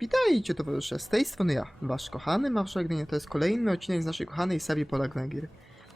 Witajcie towarzysze, z tej strony ja, wasz kochany Marszałek Gdynia. To jest kolejny odcinek z naszej kochanej serii Polak Węgier.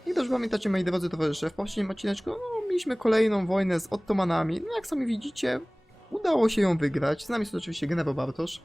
I też pamiętacie, moi drodzy towarzysze, w poprzednim odcineczku no, mieliśmy kolejną wojnę z Ottomanami. No jak sami widzicie, udało się ją wygrać. Z nami jest oczywiście generał Bartosz.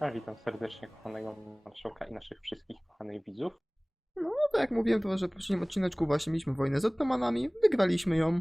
A, witam serdecznie kochanego marszałka i naszych wszystkich kochanych widzów. No to jak mówiłem, to że w poprzednim odcineczku właśnie mieliśmy wojnę z Ottomanami, wygraliśmy ją.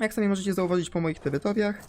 Jak sami możecie zauważyć po moich terytoriach.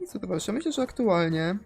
I co towarzysze, myślę, że aktualnie...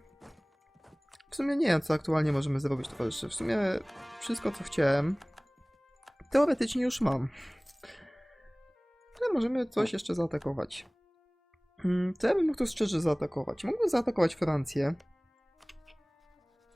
W sumie nie wiem, co aktualnie możemy zrobić, towarzysze. W sumie wszystko, co chciałem, teoretycznie już mam. Ale możemy coś jeszcze zaatakować. Hmm, Co ja bym mógł tu szczerze zaatakować? Mógłbym zaatakować Francję.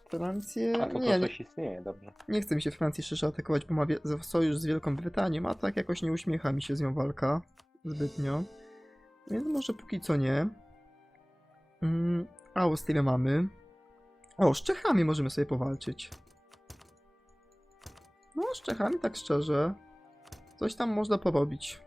Francję... A to, nie, to nie, coś istnieje, dobrze. nie chce mi się Francji szczerze atakować, bo ma sojusz z Wielką Brytanią, a tak jakoś nie uśmiecha mi się z nią walka zbytnio. Więc może póki co nie. Mm, Austrię mamy. O, z Czechami możemy sobie powalczyć. No, z Czechami tak szczerze. Coś tam można porobić.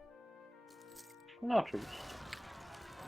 No oczywiście.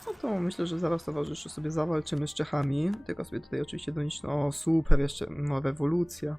No to myślę, że zaraz towarzyszy sobie zawalczymy z Czechami. Tylko sobie tutaj oczywiście doniesiemy. O, super, jeszcze no, rewolucja.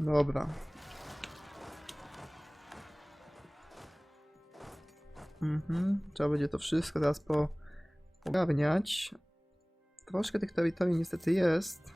Dobra. Mhm. Trzeba będzie to wszystko teraz po ogarniać. Troszkę tych terytorii niestety jest.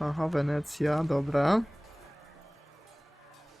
Aha, Wenecja, dobra.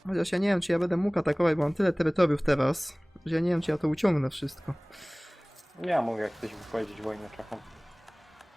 Chociaż ja nie wiem, czy ja będę mógł atakować, bo mam tyle terytoriów teraz, że ja nie wiem, czy ja to uciągnę wszystko. Ja mogę jak ktoś wypowiedzieć wojnę Czechom.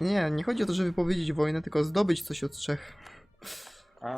Nie, nie chodzi o to, żeby wypowiedzieć wojnę, tylko zdobyć coś od Czech. A,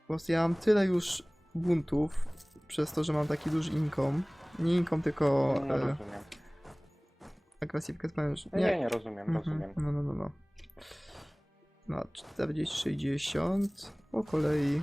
Po prostu ja mam tyle już buntów, przez to, że mam taki duży income. Nie income, tylko no e, rozumiem. Agresywkę Spanish. Nie, nie, nie rozumiem, Mhm, rozumiem. No, no, no, no. No, 40-60. Po kolei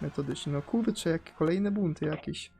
metodycznie. No kurczę, jakie kolejne bunty jakieś.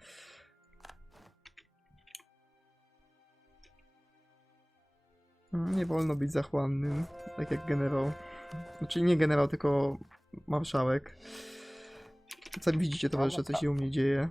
Mm, Nie wolno być zachłannym, tak jak generał. Znaczy nie generał, tylko marszałek. Sami widzicie, towarzysze, co się u mnie dzieje.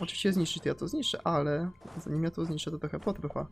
Oczywiście zniszczyć to ja to zniszczę, ale zanim ja to zniszczę, to trochę potrwa.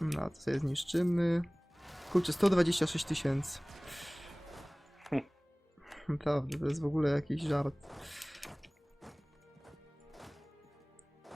No, to sobie zniszczymy. Kurczę, 126 tysięcy. Naprawdę, to jest w ogóle jakiś żart.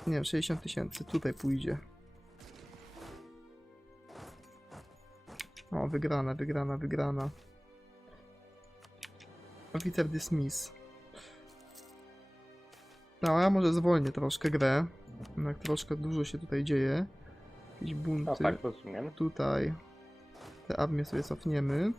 Nie wiem, 60 tysięcy, tutaj pójdzie. O, wygrana, wygrana, wygrana. Oficer dismiss. No, a ja może zwolnię troszkę grę. Jednak troszkę dużo się tutaj dzieje. Jakieś No bunty. tak, rozumiem. Tutaj te armie sobie cofniemy.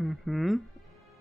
Mhm.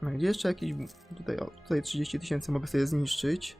No gdzie jeszcze jakiś... Tutaj, o, tutaj 30 tysięcy mogę sobie zniszczyć.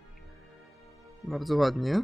Bardzo ładnie.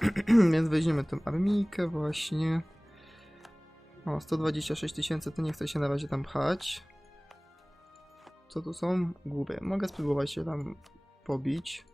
Więc weźmiemy tą armijkę właśnie. O, 126 tysięcy, to nie chcę się na razie tam pchać. Co tu są? Góry. Mogę spróbować się tam pobić.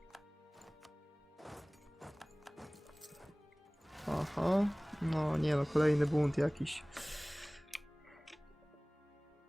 Aha. No nie no, kolejny bunt jakiś.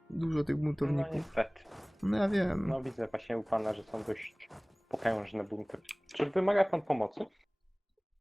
Dużo tych No buntowników. niestety. No ja wiem. No widzę właśnie u pana, że są dość potężne bunty. Czy wymaga pan pomocy?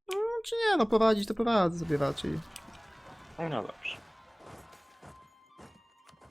No, czy nie, no poradzić to poradzę sobie raczej. No dobrze.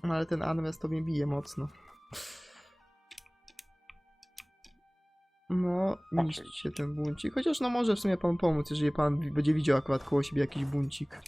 No ale ten Anwes to mnie bije mocno. No, niszczcie ten buncik. Chociaż no może w sumie pan pomóc, jeżeli pan będzie widział akurat koło siebie jakiś buncik.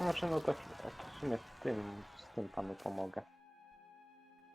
Znaczy no to w sumie z tym, z tym panu pomogę.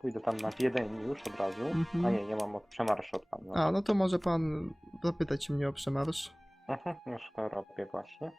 Pójdę tam na Wiedeń już od razu. Mhm. A nie, nie mam od przemarszu od pana. A, no to może pan zapytać mnie o przemarsz. Mhm, już to robię właśnie.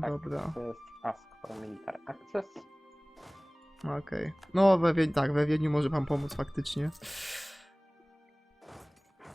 Tak. Dobra, To jest Ask for Military Access. okej. No, we Wiedniu, tak, we Wiedniu może pan pomóc faktycznie.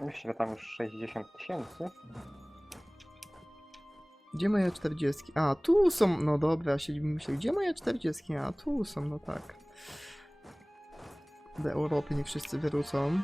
Myślę, że tam już 60 tysięcy. Gdzie moje 40? A, tu są, no dobra, siedzimy myślę, gdzie moje 40? A, tu są, no tak. Do Europy niech wszyscy wyrzucą.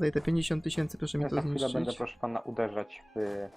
Daj te 50 tysięcy, proszę mi Ja to za chwilę będę, zniszczyć. proszę pana, uderzać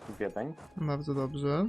w Wiedeń. Bardzo dobrze.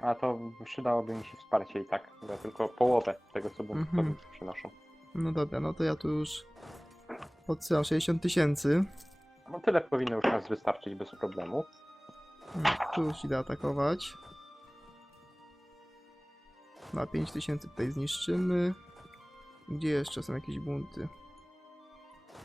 A to przydałoby mi się wsparcie i tak. Ja tylko połowę tego, co Mhm. buntownicy przynoszą. No dobra, no to ja tu już Odsyłam 60 tysięcy. No tyle powinno już nas wystarczyć bez problemu. No, Tu już idę atakować. Na 5000 tutaj zniszczymy. Gdzie jeszcze są jakieś bunty?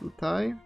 Tutaj.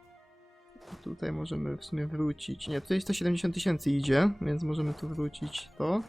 Tutaj możemy w sumie wrócić. Nie, tutaj 170 tysięcy idzie, więc możemy tu wrócić to.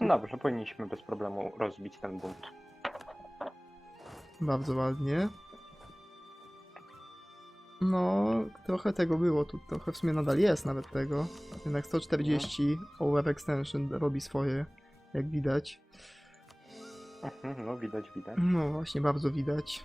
No dobrze, powinniśmy bez problemu rozbić ten bunt. Bardzo ładnie. No, trochę tego było tu, trochę w sumie nadal jest nawet tego. Jednak 140 OWF Extension robi swoje, jak widać. Mhm, no widać, widać. No właśnie, bardzo widać.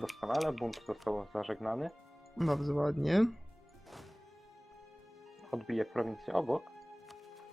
Doskonale, bunt został zażegnany. Bardzo ładnie. Odbiję prowincję obok.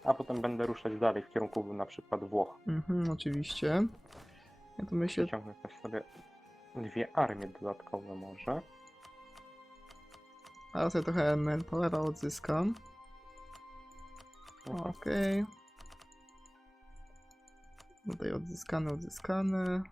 A potem będę ruszać dalej w kierunku na przykład Włoch. Mhm, oczywiście. Ja tu myślę, Wyciągnę też sobie dwie armie dodatkowe może. a sobie trochę manpowera odzyskam. Mhm. Okej. Tutaj odzyskane, odzyskane.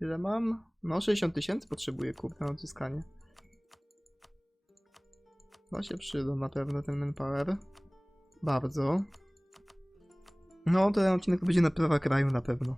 Ile mam? No 60 tysięcy potrzebuję kurde na odzyskanie. No się przyda na pewno ten manpower. Bardzo. No ten odcinek będzie na prawa kraju na pewno.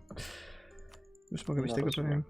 Już mogę być No tego pewien.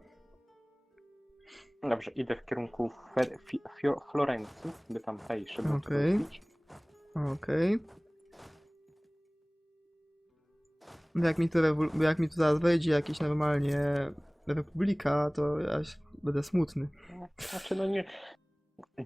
Dobrze, idę w kierunku Fe- Fi- Fio- Florencji, by tam bunt Okej. rozbić. Okej. Bo Jak mi to jak mi tu zaraz wejdzie jakieś normalnie republika, to ja będę smutny. Znaczy, no nie,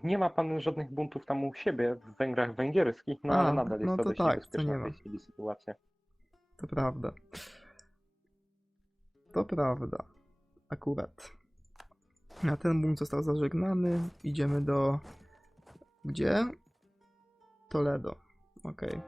nie ma pan żadnych buntów tam u siebie w Węgrach węgierskich, no A, ale nadal jest no to, to dość tak, niebezpieczna nie w tej chwili sytuacja. To prawda. To prawda. Akurat. A ten bunt został zażegnany. Idziemy do... Gdzie? Toledo. Okej.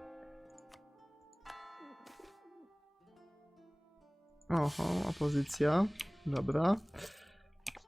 Oho, opozycja. Dobra.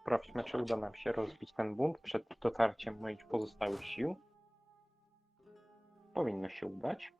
Sprawdźmy, czy uda nam się rozbić ten bunt przed dotarciem moich pozostałych sił. Powinno się udać.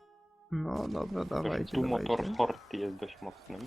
No dobra, dawajcie, tu motor dawajcie. Horty jest dość mocnym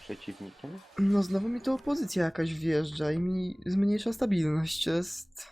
przeciwnikiem. No znowu mi tu opozycja jakaś wjeżdża i mi zmniejsza stabilność. To jest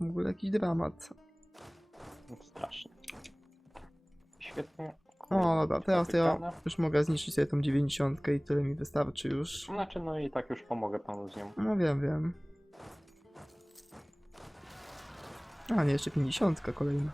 w ogóle jakiś dramat. No, Strasznie. Świetnie. O, dobra, teraz to ja już mogę zniszczyć sobie tą 90 i tyle mi wystarczy już. Znaczy, no i tak już pomogę panu z nią. No wiem, wiem. A, nie, jeszcze 50 kolejna.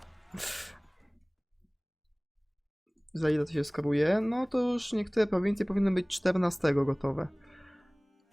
Za ile to się skoruje? No to już niektóre prowincje powinny być 14 gotowe.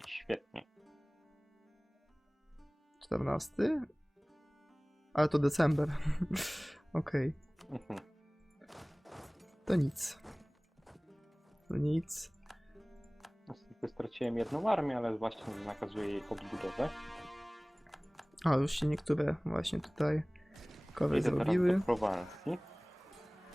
Świetnie. 14? Ale to december. Okej, Mhm. To nic. To nic. Niestety straciłem jedną armię, ale właśnie nakazuję jej odbudowę. A, już się niektóre właśnie tutaj kory Idę teraz zrobiły. do Prowansji.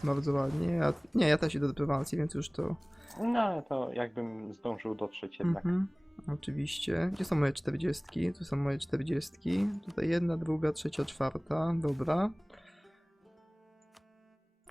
Bardzo ładnie. Ja, nie, ja też idę do Prowansji, więc już to... No ale to jakbym zdążył dotrzeć jednak. Mhm, oczywiście. Gdzie są moje 40? Tu są moje 40. Tutaj jedna, druga, trzecia, czwarta. Dobra.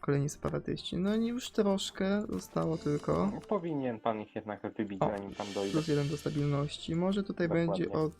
Kolejni separatyści. No i już troszkę zostało tylko. Powinien pan ich jednak wybić, O, zanim tam dojdzie. Plus jeden do stabilności. Może tutaj Dokładnie. będzie od...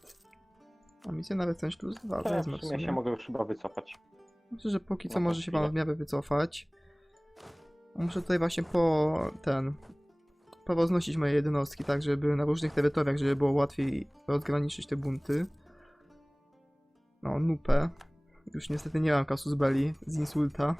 A misja nawet coś plus dwa. To Wezmę w w sumie się sumie. mogę już chyba wycofać. Myślę, że póki co Na tą może się pan chwilę. w miarę wycofać. Muszę tutaj właśnie po ten. Powoznosić moje jednostki, tak, żeby na różnych terytoriach, żeby było łatwiej rozgraniczyć te bunty. No, Nupę. Już niestety nie mam kasus belli z insulta.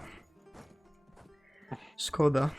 Szkoda.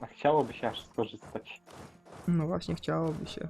A chciałoby się aż skorzystać. No właśnie, chciałoby się.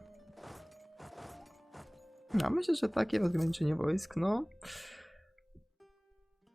No, myślę, że takie rozgraniczenie wojsk, no.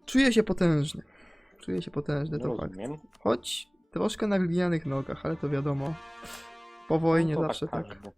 Czuję się potężny. Czuję się potężny, to fakt. Rozumiem. Choć troszkę na glinianych nogach, ale to wiadomo. Po wojnie No to zawsze tak. każdy.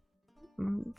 Mm.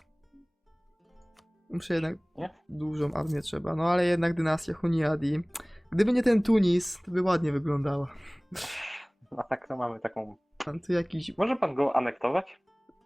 Muszę jednak Nie? dużą armię trzeba. No ale jednak dynastia Huniadi. Gdyby nie ten Tunis, to by ładnie wyglądała. A tak to mamy taką... Tam tu jakiś. Może pan go anektować?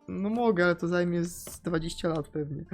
No mogę, ale to zajmie z 20 lat pewnie.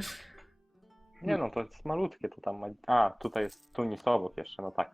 Nie no, to jest malutkie to tam ma... A, tutaj jest Tunis obok jeszcze, no tak.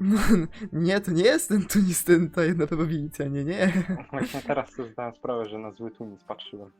No, nie, to nie jest ten Tunis, ten, ta jedna prowincja, nie, nie. Właśnie teraz sobie zdałem sprawę, że na zły Tunis patrzyłem.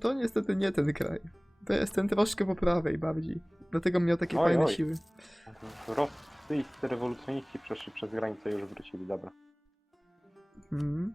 To niestety nie ten kraj. To jest ten troszkę po prawej bardziej. Dlatego miał takie Oj, fajne oj. siły. Rosyjscy rewolucjoniści przeszli przez granicę i już wrócili, dobra. Mhm.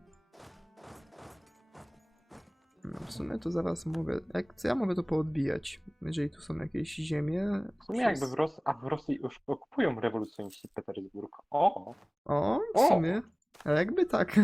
No w sumie to zaraz mogę. Jak, co ja mogę to poodbijać? Jeżeli tu są jakieś ziemie. W sumie jakby w, Ros a w Rosji już okupują rewolucjoniści Petersburg. O! O, w O! sumie. A jakby tak.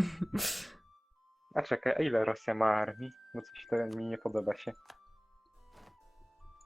A czekaj, a ile Rosja ma armii? Bo coś to mi nie podoba się.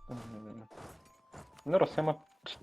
Mm. No Rosja ma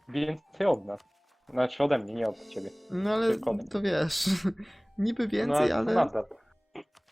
więcej od nas. Znaczy ode mnie, nie od ciebie. No ale Tylko ode mnie. to wiesz. Niby no, więcej, to ale. nadal.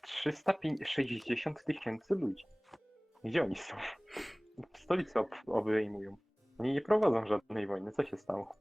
360 tysięcy ludzi. Gdzie oni są? Stolicę ob obejmują. Oni nie prowadzą żadnej wojny. Co się stało?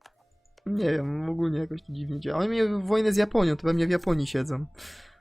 Nie wiem, ogólnie jakoś to dziwnie działa. Oni mieli wojnę z Japonią, to pewnie w Japonii siedzą.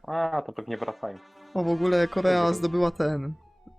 A, to pewnie wracają. O, w ogóle Korea zdobyła ten.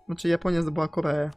Znaczy Japonia zdobyła Koreę.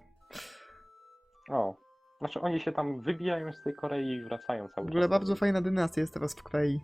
O. Znaczy oni się tam wybijają z tej Korei i wracają cały W ogóle czas. bardzo fajna dynastia jest teraz w Korei.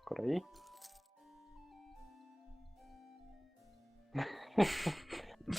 W Korei?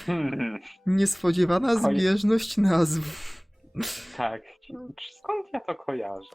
Hmm, Niespodziewana Koi- zbieżność nazw. tak. Czy- Skąd ja to kojarzę?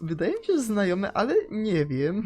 Wydaje mi się, że znajome, ale nie wiem.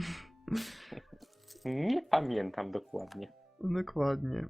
Nie pamiętam dokładnie. Dokładnie.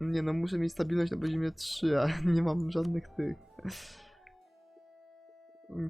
Nie no, muszę mieć stabilność na poziomie 3, a nie mam żadnych tych.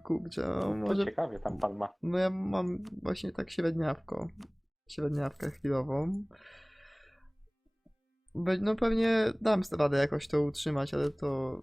Kurczę, no, No może... ciekawie tam pan ma. No ja mam właśnie tak średniawko. Średniawkę chwilową. No pewnie dam radę jakoś to utrzymać, ale to...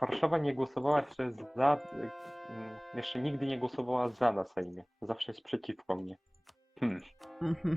Warszawa nie głosowała jeszcze za. mm, Jeszcze nigdy nie głosowała za na Sejmie. Zawsze jest przeciwko mnie. Hmm.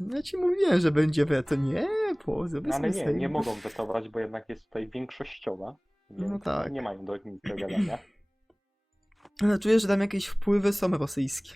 Ja ci mówiłem, że będzie weto. Nie, po, No, ale nie, nie mogą wetować, bo jednak jest tutaj większościowa. Więc No tak. Nie mają do nic do gadania. Ale czuję, że tam jakieś wpływy są rosyjskie.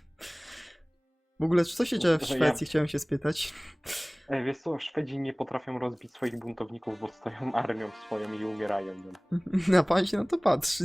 W ogóle, co się dzieje w Że ja- Szwecji? Chciałem się spytać. E, wiesz co, Szwedzi nie potrafią rozbić swoich buntowników, bo stoją armią swoją i umierają. No. Na pan się na to patrzy.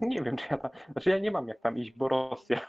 Nie wiem, czy ja tam. Znaczy ja nie mam jak tam iść, bo Rosja.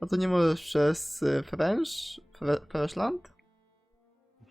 A to nie możesz przez y, French? Fre- Freshland?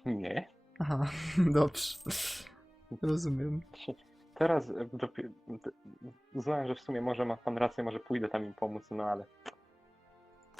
Nie. Aha, dobrze. Rozumiem. Teraz e, dopiero. Uznałem, że w sumie może ma pan rację, może pójdę tam im pomóc, no ale.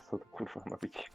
Co to kurwa ma być?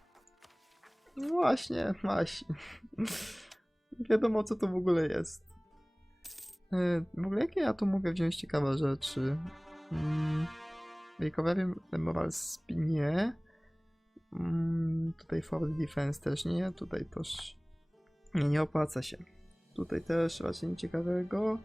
No właśnie, właśnie. Wiadomo, co to w ogóle jest. E, W ogóle jakie ja tu mogę wziąć ciekawe rzeczy? Mm, Recovery Moral Speed nie. Mm, Tutaj Forward Defense też nie. Tutaj też nie, nie opłaca się. Tutaj też raczej nic ciekawego.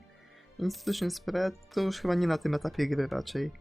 Institution Spread to już chyba nie na tym etapie gry raczej.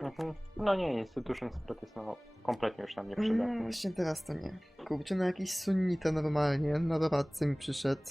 Mhm. No nie, Institution Spread jest no, kompletnie już nam nie No przydatny. właśnie teraz to nie. Kurczę, na jakiś sunnita normalnie, na doradcę mi przyszedł.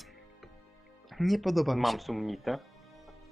Nie podoba mi się. Mam sumnitę.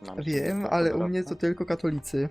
Mam Wiem, ale u mnie to tylko katolicy.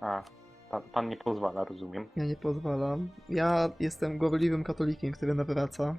A, pan, pan nie pozwala, rozumiem. Ja nie pozwalam. Ja jestem gorliwym katolikiem, który nawraca.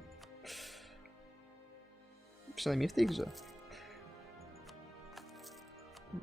Przynajmniej w tej grze.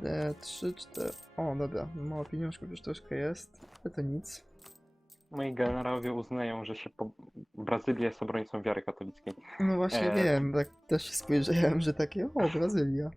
D3, 4. O, dobra. Mało pieniążków już troszkę jest, ale to nic. Moi generałowie uznają, że się po... Brazylia jest obrońcą wiary katolickiej. No właśnie E. wiem, tak też się spojrzałem, że takie, o, Brazylia.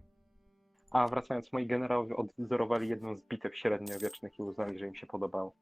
A wracając, moi generałowie odwzorowali jedną z bitew średniowiecznych i uznali, że im się podobało.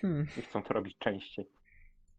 Hmm. I chcą to robić częściej.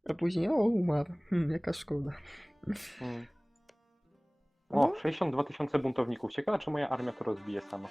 A później, o, umarł. Hmm, jaka szkoda. Mm. No. O, 62 tysiące buntowników. Ciekawe, czy moja armia to rozbije sama.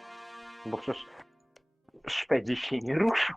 Bo przecież Szwedzi się nie ruszą.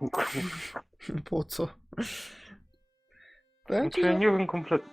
Po co? Powiem Znaczy, że nie wiem kompletnie.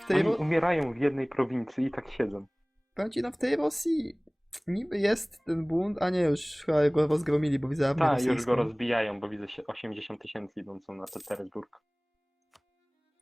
w tej, Oni Ro- umierają w jednej prowincji i tak siedzą. powiem ci, no w tej Rosji niby jest ten bunt, a nie, już chyba go rozgromili, bo widzę Tak, już go rozbijają, bo widzę się 80 tysięcy idącą na Petersburg.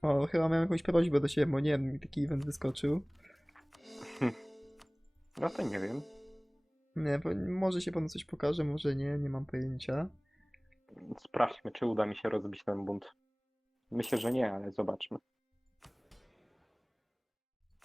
O, chyba miałem jakąś prośbę do siebie, bo nie wiem, mi taki event wyskoczył. No to nie wiem. Nie, bo może się panu coś pokaże, może nie, nie mam pojęcia. Sprawdźmy, czy uda mi się rozbić ten bunt. Myślę, że nie, ale zobaczmy.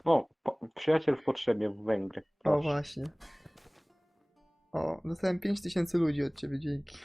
O, po, przyjaciel w potrzebie w Węgry. O, Proszę. właśnie. O, dostałem 5000 ludzi od ciebie, dzięki.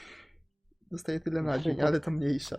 Dostaję tyle na dzień, ale to mniejsza.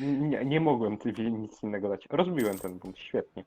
Nie, nie mogłem ty nic innego dać. Rozbiłem ten bunt, świetnie.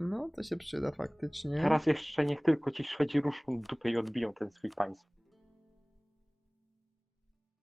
No, to się przyda faktycznie. Teraz jeszcze niech tylko ci Szwedzi ruszą dupę i odbiją ten swój państw.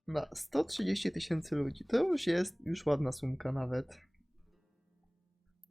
Ma 130 tysięcy ludzi. To już jest już ładna sumka nawet.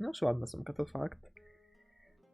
No już ładna sumka, to fakt.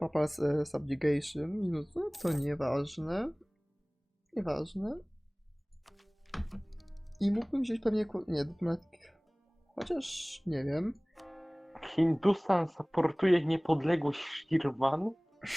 Papal e, Subjugation, minus, no to nieważne. Nieważne. I mógłbym wziąć pewnie, nie, dyplomatyk. Chociaż, nie wiem. Hindustan zaportuje niepodległość Shirvan?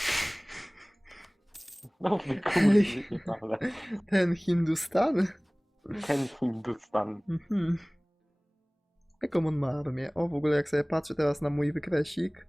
No wy kurwa, ale Ten Hindustan? ten Hindustan. Mhm. Jaką on ma armię? O, w ogóle jak sobie patrzę teraz na mój wykresik,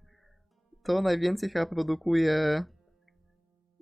to najwięcej chyba produkuje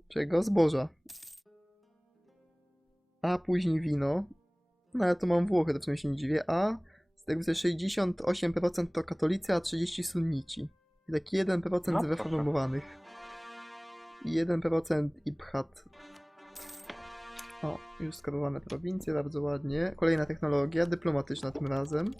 czego? Zboża. A później wino. No ale to mam Włochy, to w sumie się nie dziwię. A z tego widzę 68% to katolicy, a 30% sunnici. I taki 1% No, zreformowanych. I 1% Ibhat. O, już skarowane prowincje, bardzo ładnie. Kolejna technologia, dyplomatyczna tym razem.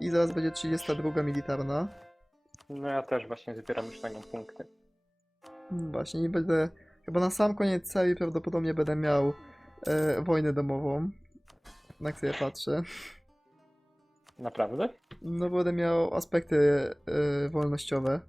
I zaraz będzie 32 militarna. No ja też właśnie zbieram już na nią punkty. Mm, Właśnie, nie będę. Chyba na sam koniec serii prawdopodobnie będę miał e, wojnę domową. Jak sobie patrzę. Naprawdę? No bo będę miał aspekty e, wolnościowe.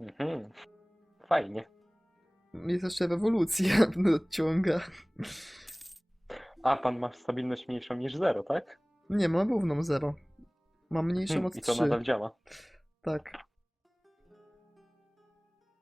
Mhm. Fajnie. Jest jeszcze rewolucja odciąga. A pan ma stabilność mniejszą niż zero, tak? Nie, mam równą 0. Mam mniejszą Hmm, od I to 3. nadal działa. Tak.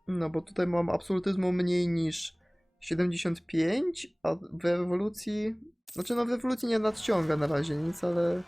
No bo tutaj mam absolutyzmu mniej niż 75, a w rewolucji. Znaczy no w rewolucji nie nadciąga na razie nic, ale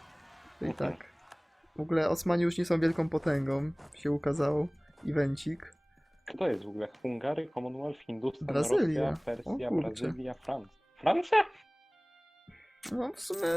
i tak. W ogóle Osmani już nie są wielką potęgą, się ukazał. Evencik. Kto jest w ogóle? Hungary, Commonwealth, Hindustan, Brazylia. Rosja, Persja. Brazylia, Francja. Francja? No w sumie.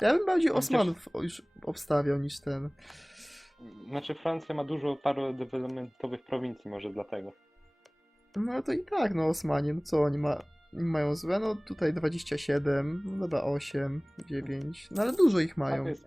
Ja bym bardziej Osmanów już obstawiał niż ten. Znaczy Francja ma dużo paru developmentowych prowincji, może dlatego. No to i tak, no Osmanie, no co oni ma, mają złe? No tutaj 27, no dobra 8, 9, no ale dużo ich A mają. jest,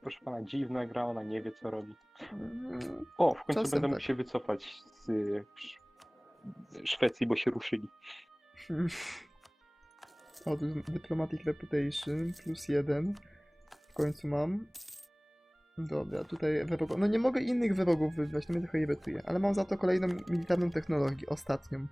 proszę pana, dziwna gra, ona nie wie co robi. Mm, O, w końcu Czasem będę mógł tak. się wycofać z y, Sz- Szwecji, bo się ruszyli. O, Diplomatic Reputation plus 1. W końcu mam. Dobra, tutaj wyrogów. No nie mogę innych wyrogów wybrać, to mnie trochę irytuje. Ale mam za to kolejną militarną technologię, ostatnią.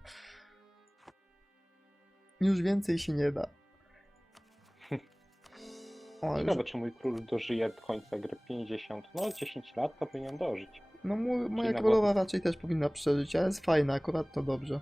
Już więcej się nie da. O, ale Ciekawe, czy mój król dożyje do końca gry 50. No, 10 lat to powinien dożyć. no mój, moja królowa raczej też powinna przeżyć, ale jest fajna, akurat to dobrze.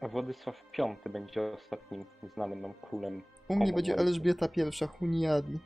A Władysław V będzie ostatnim znanym nam królem. U mnie będzie. Elżbieta I Huniadi.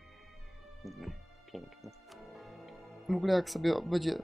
Mm, Piękny. W ogóle jak sobie będzie...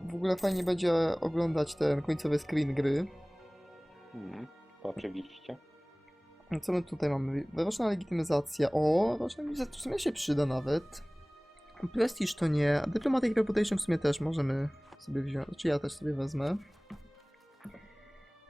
W ogóle fajnie będzie oglądać ten końcowy screen gry. Mm, to oczywiście. Co my tutaj mamy? Roczna legitymizacja. O, roczna legitymizacja w sumie się przyda nawet. Prestige to nie. a Diplomatic Reputation w sumie też możemy sobie wziąć. Czy ja też sobie wezmę.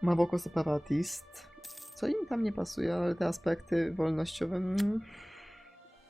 Maboko Separatist. Co im tam nie pasuje, ale te aspekty wolnościowe. mm,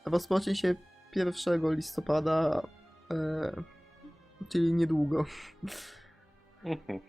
Rozpocznie się 1 listopada, e, czyli niedługo. Mhm.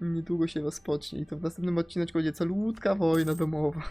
Niedługo się rozpocznie i to w następnym odcineczku będzie calutka wojna domowa.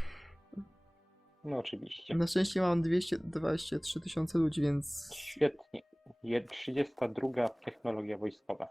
No oczywiście. Na szczęście mam 223 tysiące ludzi, więc Świetnie. Je- 32 technologia wojskowa.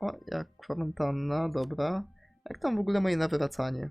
O, jak kwarantanna, dobra. Jak tam w ogóle moje nawracanie?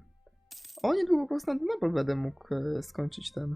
O, niedługo Konstantynopol będę mógł e, skończyć ten.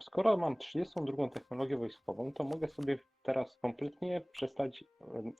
Skoro mam 32 technologię wojskową, to mogę sobie teraz kompletnie przestać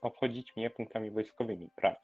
obchodzić mnie punktami wojskowymi, prawie.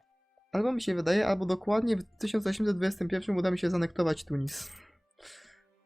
Albo mi się wydaje, albo dokładnie w 1821 uda mi się zanektować Tunis.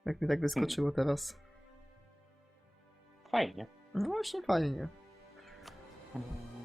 Jak mi tak wyskoczyło teraz. Fajnie. No właśnie fajnie. Mm,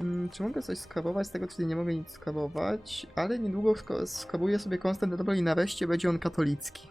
Mm, czy mogę coś skabować? Z tego tutaj nie mogę nic skabować, ale niedługo skabuję sobie Konstantynopol i nareszcie będzie on katolicki.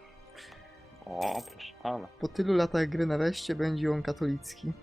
O, proszę pana. Po tylu latach gry nareszcie będzie on katolicki.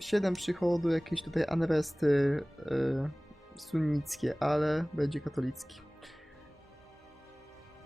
7 przychodu, jakieś tutaj anresty yy, sunnickie, ale będzie katolicki.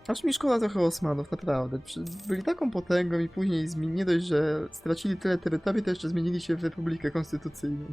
Aż mi szkoda trochę Osmanów, naprawdę. Byli taką potęgą i później nie dość, że stracili tyle terytorii, to jeszcze zmienili się w Republikę Konstytucyjną.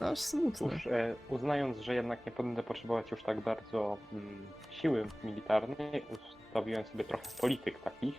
Aż smutne. Cóż, e, uznając, że jednak nie będę potrzebować już tak bardzo mm, siły militarnej, ustawiłem sobie trochę polityk takich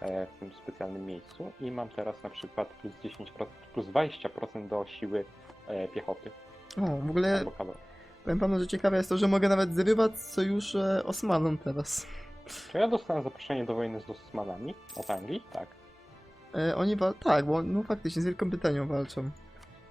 e, w tym specjalnym miejscu i mam teraz na przykład plus 10%, plus 20% do siły e, piechoty O, w ogóle albo powiem panu, że ciekawe jest to, że mogę nawet zrywać sojusze Osmanom teraz. Czy ja dostałem zaproszenie do wojny z Osmanami od Anglii? Tak. E, oni wal... Tak, bo no faktycznie z Wielką Brytanią walczą.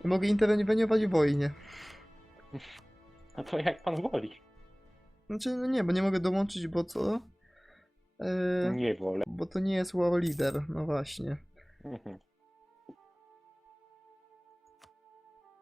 Mogę interweniować w wojnie. No to jak pan woli. Znaczy, no nie, bo nie mogę dołączyć, bo co? E, Nie wolę. bo to nie jest war leader, no właśnie. Mhm.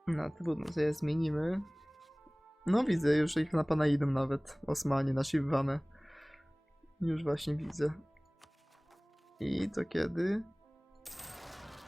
No trudno, sobie zmienimy. No widzę, już ich na pana idą nawet. Osmanie, na Shivvanę. Już właśnie widzę. I to kiedy?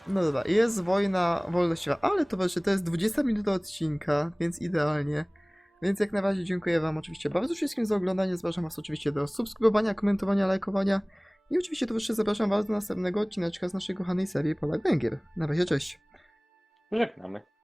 No dobra, jest wojna wolnościowa, ale to właśnie, to jest 20 minuta odcinka, więc idealnie. Więc jak na razie dziękuję wam oczywiście bardzo wszystkim za oglądanie, zapraszam was oczywiście do subskrybowania, komentowania, lajkowania i oczywiście towarzysze zapraszam was do następnego odcineczka z naszej kochanej serii Polak Węgier. Na razie, cześć! Żegnamy.